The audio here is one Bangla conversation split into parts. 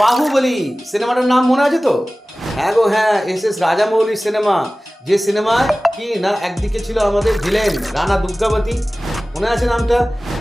বাহুবলী সিনেমাটার নাম মনে আছে তো? হ্যাঁ গো হ্যাঁ এস এস রাজামৌলির সিনেমা। যে সিনেমায় কি না একদিকে ছিল আমাদের ভিলেন, রানা দুর্গাবতী, মনে আছে নামটা?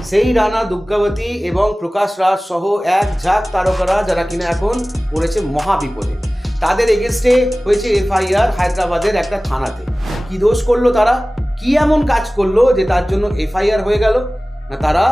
সেই রানা দুর্গাবতী এবং প্রকাশ রাজ সহ এক ঝাঁক তারকারা যারা কিনা এখন পড়েছে মহাবিপদে। তাদের এগেনস্টে হয়েছে এফআইআর হায়দ্রাবাদের একটা থানাতে। কি দোষ করল তারা? কি এমন কাজ করল যে তার জন্য এফআইআর হয়ে গেল? না তারা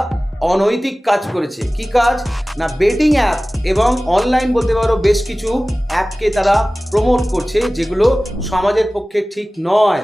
অনৈতিক কাজ করেছে। কি কাজ? না বেটিং অ্যাপ এবং অনলাইন বলতে পারো বেশ কিছু অ্যাপকে তারা প্রমোট করছে, যেগুলো সমাজের পক্ষে ঠিক নয়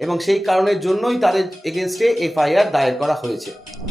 এবং সেই কারণের জন্যই তাদের এগেনস্টে এফআইআর দায়ের করা হয়েছে।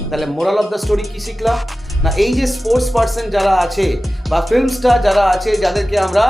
তাহলে মোরাল অফ দ্য স্টোরি কি শিখলাম? না, এই যে স্পোর্টস পার্সন যারা আছে বা ফিল্ম স্টার যারা আছে, যাদেরকে আমরা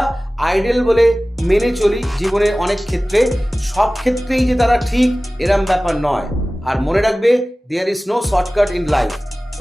আইডল বলে মেনে চলি জীবনের অনেক ক্ষেত্রে, সব ক্ষেত্রেই যে তারা ঠিক, এরম ব্যাপার নয়। আর মনে রাখবে there is no shortcut in life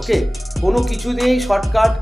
okay? কোনো কিছু দিয়েই শর্টকাট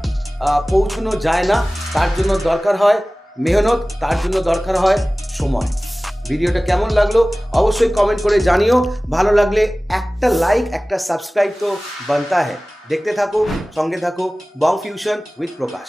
পৌঁছানো যায় না। তার জন্য দরকার হয় মেহনত, তার জন্য দরকার হয় সময়। ভিডিওটা কেমন লাগল অবশ্যই কমেন্ট করে জানিও। ভালো লাগলে একটা লাইক একটা সাবস্ক্রাইব তো বানতা হ্যাঁ দেখতে থাকো, সঙ্গে থাকো বং ফিউশন উইথ প্রকাশ